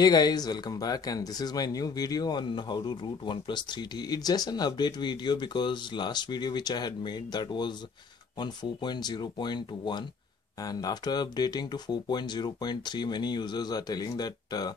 Hey guys, welcome back and this is my new video on how to root OnePlus 3T. It's just an update video because last video which I had made that was on 4.0.1 and after updating to 4.0.3 many users are telling that uh,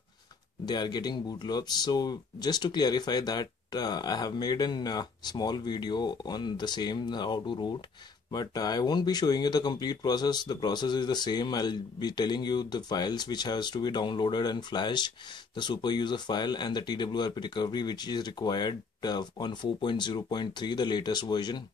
they are getting boot loops. So just to clarify that uh, I have made a uh, small video on the same how to root but I won't be showing you the complete process. The process is the same. I'll be telling you the files which has to be downloaded and flashed the super user file and the TWRP recovery which is required uh, on 4.0.3 the latest version.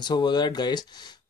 So for that guys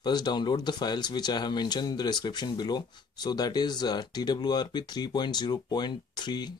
first download the files which I have mentioned in the description below. So that is uh, TWRP 3.0.3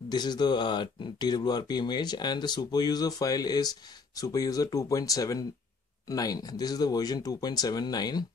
this is the uh, TWRP image and the super user file is super user 2.7 9 this is the version 2.79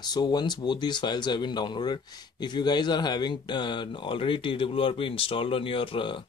so once both these files have been downloaded if you guys are having uh, already twrp installed on your uh,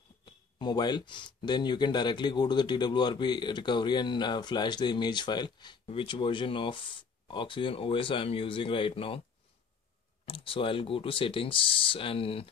mobile then you can directly go to the twrp recovery and uh, flash the image file which version of oxygen os i am using right now. So i'll go to settings and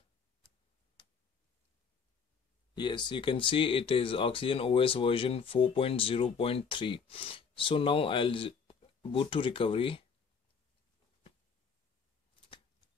yes you can see it is oxygen os version 4.0.3 so now I'll boot to recovery.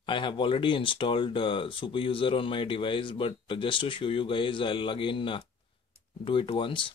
I have already installed uh, super user on my device but just to show you guys I'll again uh, do it once.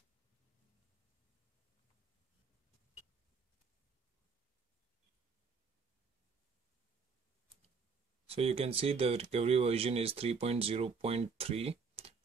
So you can see the recovery version is 3.0.3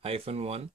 hyphen 1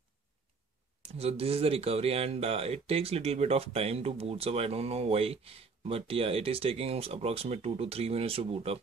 so this is the recovery and uh, it takes little bit of time to boot up. I don't know why but yeah it is taking approximately 2 to 3 minutes to boot up.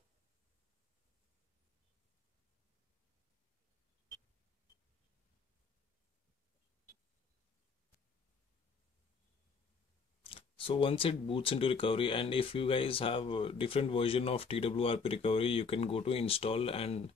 So once it boots into recovery and if you guys have a different version of twrp recovery you can go to install and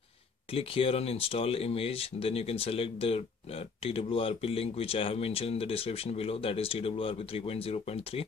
click here on install image then you can select the uh, twrp link which i have mentioned in the description below that is twrp 3.0.3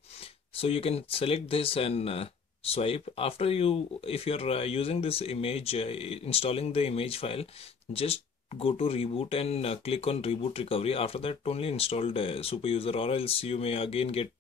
so you can select this and uh, swipe. After you if you're uh, using this image uh, installing the image file just go to reboot and uh, click on reboot recovery. After that only installed uh, super user or else you may again get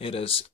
errors.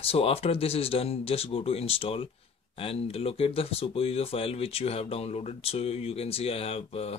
So after this is done just go to install and locate the super user file which you have downloaded. So you can see I have uh,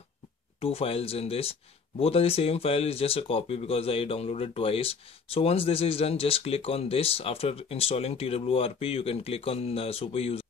two files in this. Both are the same file is just a copy because I downloaded twice. So once this is done just click on this. After installing TWRP you can click on uh, super user.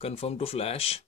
Confirm to flash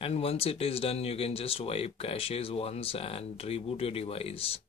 and once it is done you can just wipe caches once and reboot your device.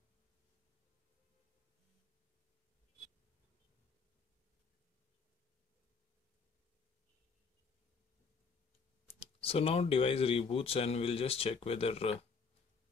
So now device reboots and we'll just check whether uh,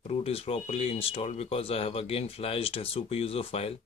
root is properly installed because I have again flashed a super user file.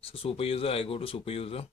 So super user I go to super user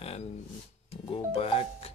and go back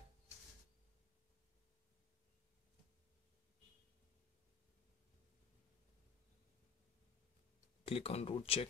click on root check.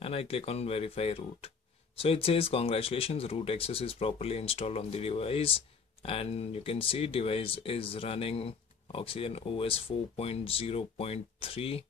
And I click on verify root. So it says congratulations root access is properly installed on the device. And you can see device is running oxygen os 4.0.3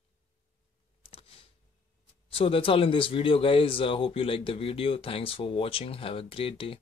so that's all in this video guys. I hope you like the video. Thanks for watching. Have a great day